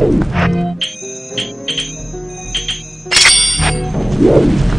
Thank you.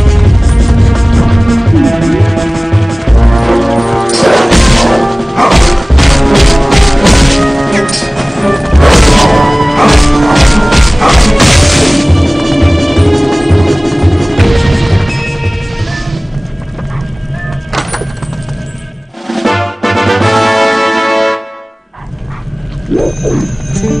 Hey!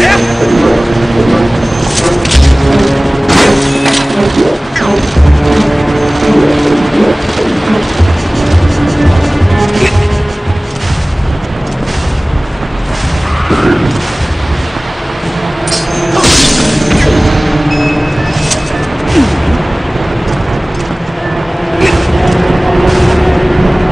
Yeah.